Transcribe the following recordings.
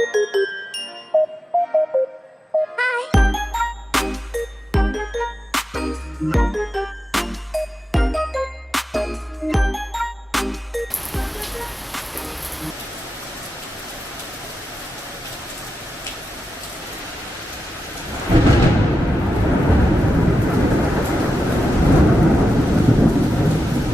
ส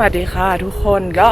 วัสดีค่ะทุกคนก็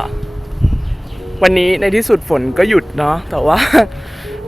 วันนี้ในที่สุดฝนก็หยุดเนาะแต่ว่า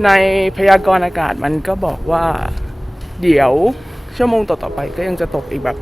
ในพยากรณ์อากาศมันก็บอกว่า เดี๋ยวชั่วโมงต่อๆไปก็ยังจะตกอีกแบบ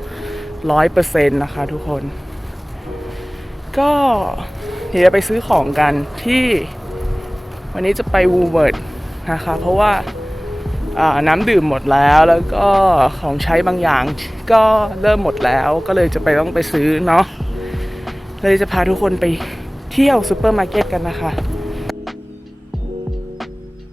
ร้อยเปอร์เซ็นต์นะคะทุกคน ก็เดี๋ยวไปซื้อของกันที่วันนี้จะไปวูเวิร์ดนะคะ เพราะว่าน้ำดื่มหมดแล้วแล้วก็ของใช้บางอย่างก็เริ่มหมดแล้วก็เลยจะไปต้องไปซื้อเนาะเลยจะพาทุกคนไป เที่ยวซูเปอร์มาร์เก็ตกันนะคะ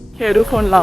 โอเคทุกคนเรา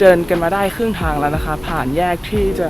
เดินกันมาได้ครึ่งทางแล้วนะคะ ผ่านแยกที่จะ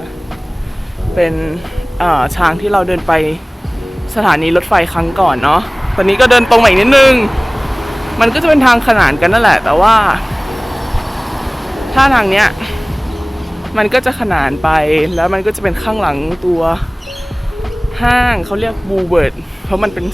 เป็นทางที่เราเดินไปสถานีรถไฟครั้งก่อนเนาะตอนนี้ก็เดินตรงไปอีกนิดนึง มันก็จะเป็นทางขนานกันนั่นแหละ แต่ว่า ถ้าทางเนี้ย มันก็จะขนานไปแล้วมันก็จะเป็นข้างหลังตัวห้างเขาเรียกบูเวิร์ด เพราะมันเป็น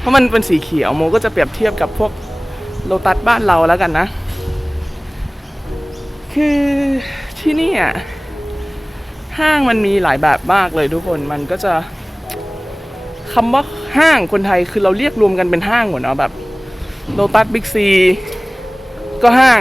เพราะมันเป็นสีเขียวโมก็จะเปรียบเทียบกับพวกโลตัสบ้านเราแล้วกันนะ คือที่นี่อะห้างมันมีหลายแบบมากเลยทุกคนมันก็จะคำว่าห้างคนไทยคือเราเรียกรวมกันเป็นห้างหมดเนาะแบบโลตัสบิ๊กซีก็ห้าง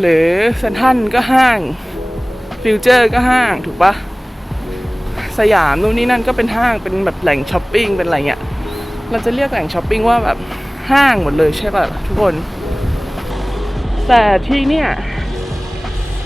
หรือเซนทรันก็ห้างฟิวเจอร์ก็ห้างถูกปะ สยามนู่นนี่นั่นก็เป็นห้างเป็นแบบแหล่งช้อปปิ้งเป็นอะไรเงี้ยเราจะเรียกแหล่งช้อปปิ้งว่าแบบห้างหมดเลยใช่ป่ะทุกคน แต่ที่เนี่ย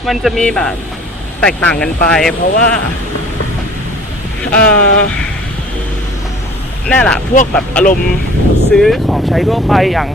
มันจะมีแบบแตกต่างกันไป เพราะว่าเออแน่ละพวกแบบอารมณ์ซื้อของใช้ทั่วไปอย่าง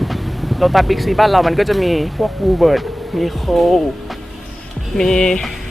โ o ตัสบิ๊กซีบ้านเรามันก็จะมีพวกวูเบิร์ดมีโคมี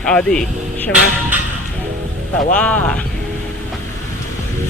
อาดิใช่ไหม แต่ว่า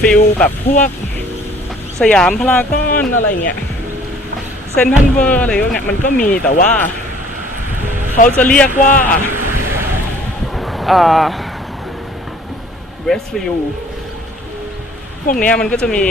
ฟิลแบบพวกสยามพารากอนอะไรเงี้ยเซนทันเวอร์อะไรพวกเนี้ยมันก็มีแต่ว่า เขาจะเรียกว่าอ่าเวสต์ฟิลพวกเนี้ยมันก็จะมี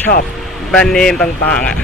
ช็อปแบรนด์เนมต่างๆอะ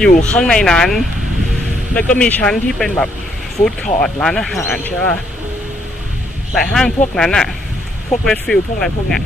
อยู่ข้างในนั้น แล้วก็มีชั้นที่เป็นแบบฟู้ดคอร์ทร้านอาหารใช่ป่ะแต่ห้างพวกนั้นอะ พวกเวสฟิลพวกอะไรพวกเนี้ย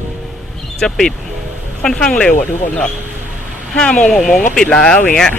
จะปิดค่อนข้างเร็วอะทุกคนแบบห้าโมงหกโมงก็ปิดแล้วอย่างเงี้ย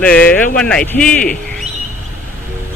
หรือวันไหนที่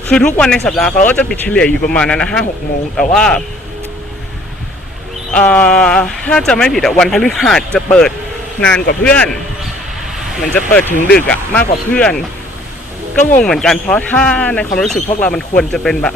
คือทุกวันในสัปดาห์เขาก็จะปิดเฉลี่ยอยู่ประมาณนั้นนะห้าหกโมงแต่ว่าเอ่อถ้าจะไม่ผิดอะวันพฤหัสจะเปิดนานกว่าเพื่อนเหมันจะเปิดถึงดึกอะมากกว่าเพื่อน ก็งงเหมือนกันเพราะถ้าในความรู้สึกพวกเรามันควรจะเป็นแบบ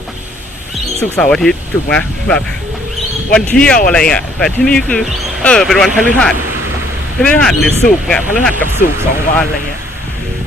ศุกเสาร์อาทิตย์ถูกไหมแบบ วันเที่ยวอะไรเงี้ยแต่ที่นี่คือ เออ เป็นวันพฤหัสพฤหัสหรือศุกเนี่ยพฤหัสกับศุกสองวันอะไรเงี้ย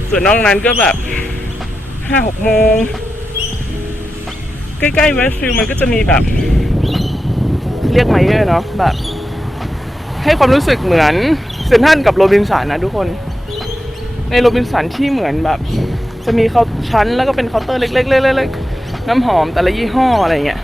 ส่วนนอกนั้นก็แบบห้าหกโมง ใกล้ๆเวสต์ฟิลมันก็จะมีแบบ เรียกไมเยอร์เนาะแบบ ให้ความรู้สึกเหมือนเซนทันกับโรบินสันนะทุกคน ในโรบินสันที่เหมือนแบบ จะมีเขาชั้นแล้วก็เป็นเคาน์เตอร์เล็กๆเล็กๆน้ำหอมแต่ละยี่ห้ออะไรเงี้ย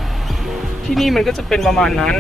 ที่นี่มันก็จะเป็นประมาณนั้น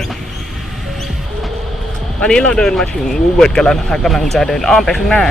ตอนนี้เราเดินมาถึงวูเวิร์ดกันแล้วนะคะกำลังจะเดินอ้อมไปข้างหน้า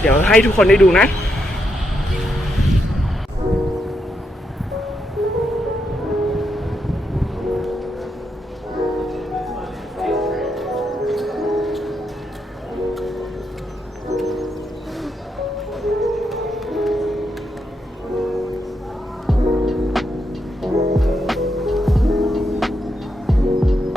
เดี๋ยวให้ทุกคนได้ดูนะ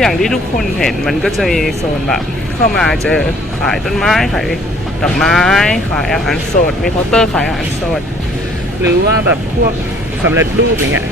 อย่างที่ทุกคนเห็นมันก็จะมีโซนแบบเข้ามาเจอขายต้นไม้ขายดอกไม้ขายอาหารสดมีเคาน์เตอร์ขายอาหารสด หรือว่าแบบพวกสำเร็จรูปอย่างเงี้ย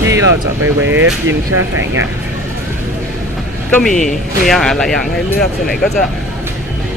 ที่เราจะไปเวฟกินแช่แข็งเงี้ยก็มีมีอาหารหลายอย่างให้เลือกส่วนไหนก็จะ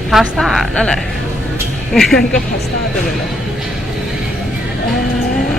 พาสต้านั่นแหละก็พาสต้าจะเลยนะเอ่อ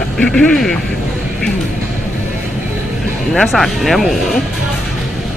เนื้อสัตว์เนื้อหมู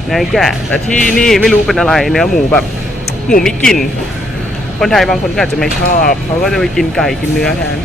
เนื้อแกะ แต่ที่นี่ไม่รู้เป็นอะไร เนื้อหมูแบบหมูมีกลิ่น คนไทยบางคนก็อาจจะไม่ชอบ เขาก็จะไปกินไก่กินเนื้อแทน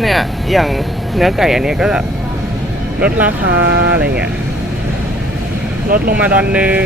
เนี่ย อย่างเนื้อไก่อันนี้ก็ลดราคาอะไรเงี้ย ลดลงมาดอนหนึ่ง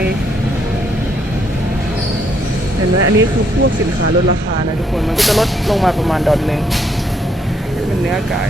เห็นไหมอันนี้คือพวกสินค้าลดราคานะทุกคน มันก็จะลดลงมาประมาณดอนหนึ่งเป็นเนื้อไก่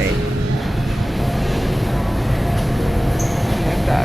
เนื้อไก่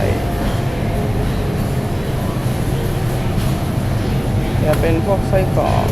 จะเป็นพวกไส้กรอก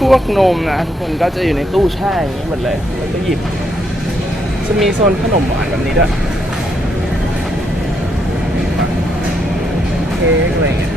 พวกนมนะทุกคนก็จะอยู่ในตู้แช่อย่างนี้หมดเลยแล้วก็หยิบ จะมีโซนขนมหวานแบบนี้ด้วยเค้กอะไรเงี้ย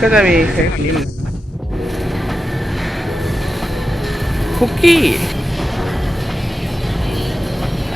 ก็จะมีเค้กแบบนี้เหมือนคุกกี้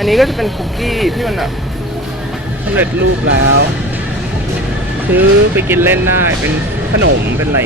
อันนี้ก็จะเป็นคุกกี้ที่มันแบบสำเร็จรูปแล้ว ซื้อไปกินเล่นได้เป็นขนมเป็นอะไร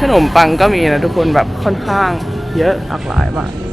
ขนมปังก็มีนะทุกคนแบบค่อนข้างเยอะหลากหลายมาก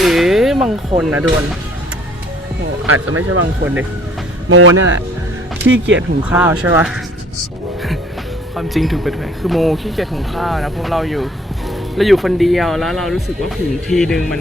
หรือบางคนนะโดนโออาจจะไม่ใช่บางคนดิโมเนี่ยแหละขี้เกียจหุงข้าวใช่ปะความจริงถูกเปิดเผยคือโมขี้เกียจหุงข้าวนะเพราะเราอยู่เราอยู่คนเดียวแล้วเรารู้สึกว่าหุงทีนึงมัน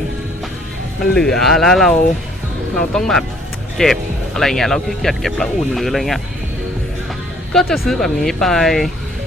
มันเหลือแล้วเราเราต้องแบบเก็บอะไรเงี้ยเราขี้เกียจเก็บแล้วอุ่นหรืออะไรเงี้ยก็จะซื้อแบบนี้ไป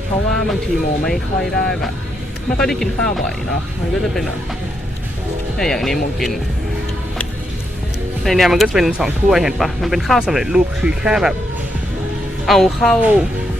เพราะว่าบางทีโมไม่ค่อยได้แบบไม่ค่อยได้กินข้าวบ่อยเนาะมันก็จะเป็นแบบ เนี่ยอย่างนี้โมกิน ในเนี้ยมันก็จะเป็นสองถ้วยเห็นปะมันเป็นข้าวสำเร็จรูปคือแค่แบบ เอาเข้า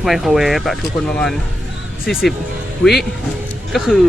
ไมโครเวฟอะทุกคนประมาณ40 วิก็คือ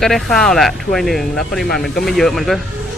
ก็ได้ข้าวแหละถ้วยหนึ่งแล้วปริมาณมันก็ไม่เยอะมันก็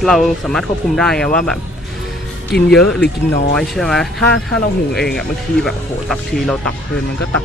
เราสามารถควบคุมได้ไงว่าแบบกินเยอะหรือกินน้อยใช่ไหมถ้าถ้าเราหุงเองอะบางทีแบบโหตักทีเราตักเพลินมันก็ตัก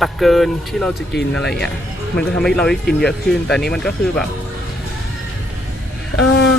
ตักเกินที่เราจะกินอะไรเงี้ยมันก็ทำให้เราได้กินเยอะขึ้น แต่นี้มันก็คือแบบ เออ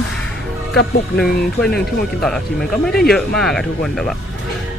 กระปุกหนึ่งถ้วยหนึ่งที่โมกินต่อทีมันก็ไม่ได้เยอะมากอะทุกคนแต่แบบ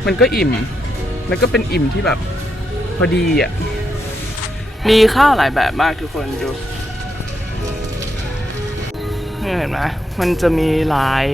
มันก็อิ่มมันก็เป็นอิ่มที่แบบพอดีอะมีข้าวหลายแบบมากทุกคนดูนี่เห็นไหมมันจะมีหลาย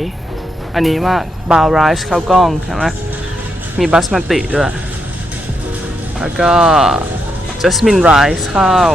อันนี้มากบาวไรซ์ข้าวกล้องใช่ไหมมีบัสมาติด้วย แล้วก็จัสมินไรซ์ข้าว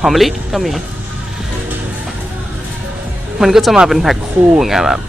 หอมมะลิก็มี มันก็จะมาเป็นแพ็คคู่ไงแบบ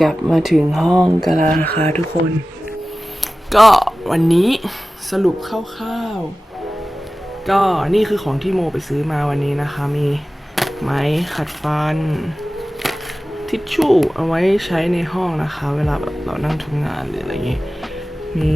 กลับมาถึงห้องกันแล้วนะคะทุกคน ก็วันนี้สรุปคร่าวๆ ก็นี่คือของที่โมไปซื้อมาวันนี้นะคะ มีไม้ขัดฟัน ทิชชู่เอาไว้ใช้ในห้องนะคะ เวลาแบบเรานั่งทำงานหรืออะไรอย่างงี้ มี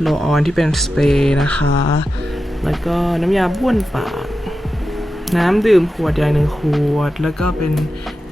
โลออนที่เป็นสเปรย์นะคะ แล้วก็น้ำยาบ้วนปาก น้ำดื่มขวดใหญ่หนึ่งขวด แล้วก็เป็น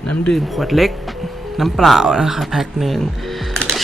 น้ำดื่มขวดเล็ก น้ำเปล่านะคะแพ็คหนึ่ง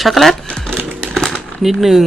ช็อกโกแลตนิดนึง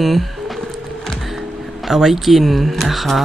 เอาไว้กินนะคะ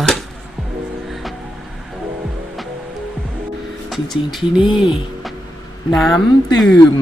จริงๆที่นี่ น้ำดื่ม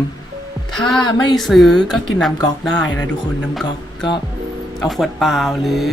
ถ้าไม่ซื้อก็กินน้ำก๊อกได้นะทุกคนน้ำก๊อกก็เอาขวดเปล่าหรือ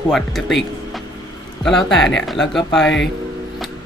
ขวดกระติก ก็แล้วแต่เนี่ย แล้วก็ไป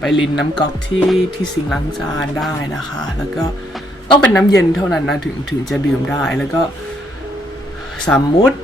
ไปรินน้ำก๊อกที่ที่ซิงค์ล้างจานได้นะคะ แล้วก็ ต้องเป็นน้ำเย็นเท่านั้นนะถึงถึงจะดื่มได้แล้วก็สมมุติ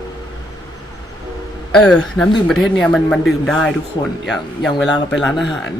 เออ น้ำดื่มประเทศเนี้ยมันมันดื่มได้ทุกคนอย่างอย่างเวลาเราไปร้านอาหาร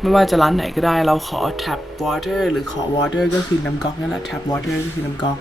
ไม่ว่าจะร้านไหนก็ได้เราขอ tap water หรือขอ water ก็คือน้ำก๊อกนั่นแหละ tap water ก็คือน้ำก๊อก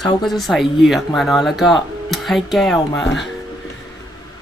เขาก็จะใส่เหยือกมาเนาะแล้วก็ให้แก้วมา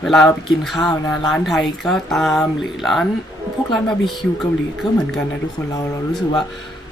เวลาเราไปกินข้าวนะ ร้านไทยก็ตามหรือร้านพวกร้านบาร์บีคิวเกาหลีก็เหมือนกันนะทุกคนเราเรารู้สึกว่า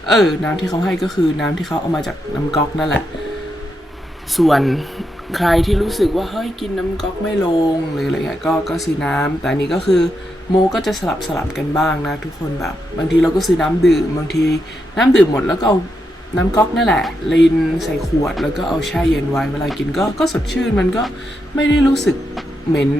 เออ น้ำที่เขาให้ก็คือน้ำที่เขาเอามาจากน้ำก๊อกนั่นแหละ ส่วนใครที่รู้สึกว่าเฮ้ยกินน้ำก๊อกไม่ลงหรืออะไรเงี้ยก็ก็ซื้อน้ำแต่อันนี้ก็คือโมก็จะสลับสลับกันบ้างนะ ทุกคนแบบ บางทีเราก็ซื้อน้ำดื่ม บางทีน้ำดื่มหมดแล้วก็เอาน้ำก๊อกนั่นแหละลินใส่ขวดแล้วก็เอาแช่เย็นไว้เวลากินก็ก็สดชื่นมันก็ไม่ได้รู้สึกเหม็น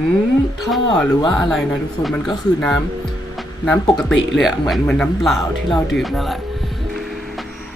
ท่อหรือว่าอะไรนะทุกคนมันก็คือน้ำน้ำปกติเลยอะเหมือนเหมือนน้ำเปล่าที่เราดื่มนั่นแหละ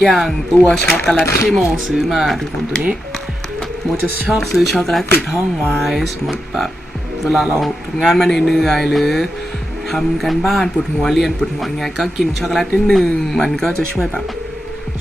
อย่างตัวช็อกโกแลตที่โมซื้อมาทุกคนตัวนี้โมจะชอบซื้อช็อกโกแลตติดห้องไว้สมมติแบบเวลาเราทำงานมาเหนื่อยหรือทำกันบ้านปวดหัวเรียนปวดหัวงเงี้ยก็กินช็อกโกแลตนิดนึงมันก็จะช่วยแบบ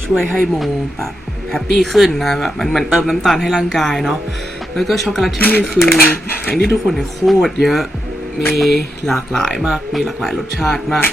ช่วยให้โมแบบแฮปปี้ขึ้นนะแบบมันเหมือนเติมน้ำตาลให้ร่างกายเนาะแล้วก็ช็อกโกแลตที่นี่คืออย่างที่ทุกคนเนี่ยโคตรเยอะมีหลากหลายมากมีหลากหลายรสชาติมาก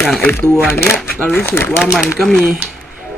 อย่างไอตัวเนี้ยเรารู้สึกว่ามันก็มี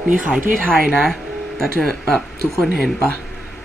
มีขายที่ไทยนะ แต่เธอแบบทุกคนเห็นปะ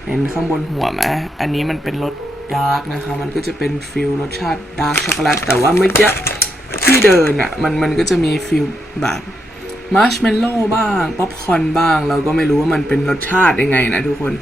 เห็นข้างบนหัวไหมอันนี้มันเป็นรสดาร์กนะคะ มันก็จะเป็นฟิลรสชาติดาร์กช็อกโกแลต แต่ว่าเมื่อกี้ที่เดินอะ่ะ มันมันก็จะมีฟิลแบบมาร์ชเมลโล่บ้าง ป๊อปคอนบ้าง เราก็ไม่รู้ว่ามันเป็นรสชาติยังไงนะทุกคน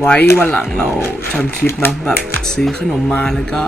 ไว้วันหลังเราทำคลิปนะแบบซื้อขนมมาแล้วก็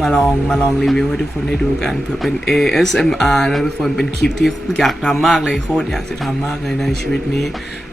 มาลองมาลองรีวิวให้ทุกคนได้ดูกัน เผื่อเป็น ASMR นะทุกคนเป็นคลิปที่อยากทำมากเลยโคตรอยากจะทำมากเลยในชีวิตนี้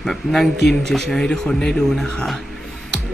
แบบนั่งกินเฉยๆให้ทุกคนได้ดูนะคะ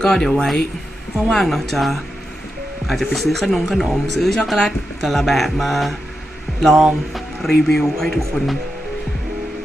ก็เดี๋ยวไว้ว่างๆเนาะจะอาจจะไปซื้อขนมขนม ซื้อช็อกโกแลตแต่ละแบบมาลองรีวิวให้ทุกคน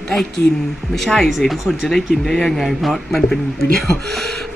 ได้กินไม่ใช่สิทุกคนจะได้กินได้ยังไง เพราะมันเป็นวิดีโอ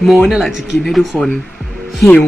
โมนั่นแหละจะกินให้ทุกคนหิว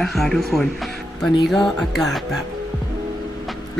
นะคะทุกคน ตอนนี้ก็อากาศแบบ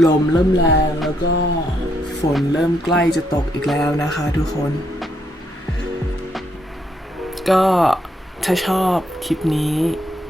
ลมเริ่มแรงแล้วก็ฝนเริ่มใกล้จะตกอีกแล้วนะคะทุกคน ก็ถ้าชอบคลิปนี้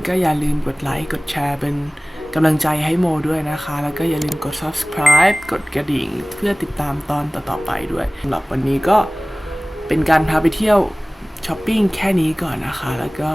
ก็อย่าลืมกดไลค์ กดแชร์เป็นกำลังใจให้โมด้วยนะคะ แล้วก็อย่าลืมกด subscribe กดกระดิ่ง เพื่อติดตามตอนต่อๆไปด้วยสำหรับวันนี้ก็เป็นการพาไปเที่ยวช้อปปิ้งแค่นี้ก่อนนะคะ แล้วก็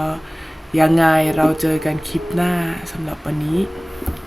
ยังไงเราเจอกันคลิปหน้าสำหรับวันนี้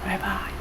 บ๊ายบาย